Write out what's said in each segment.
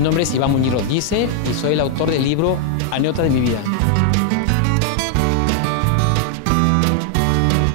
nombre es Iván Muñiz Dice y soy el autor del libro Anécdota de mi vida.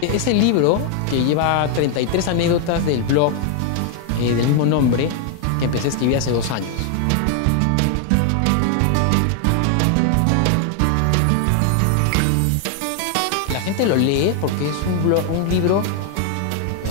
Es el libro que lleva 33 anécdotas del blog eh, del mismo nombre que empecé a escribir hace dos años. La gente lo lee porque es un libro,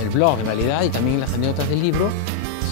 el blog en realidad, y también las anécdotas del libro,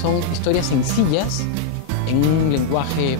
son historias sencillas en un lenguaje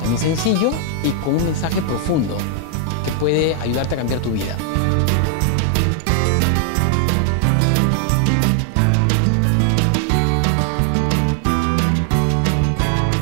también sencillo y con un mensaje profundo que puede ayudarte a cambiar tu vida.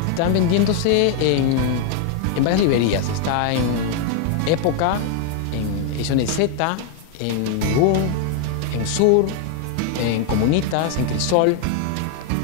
Están vendiéndose en, varias librerías. Está en Época, en Ediciones Z, en Boom, en Sur, en Comunitas, en Crisol,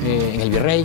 eh, en El Virrey.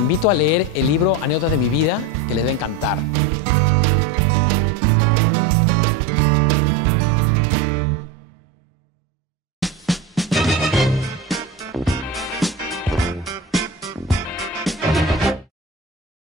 Invito a leer el libro Anécdotas de mi vida, que les va a encantar.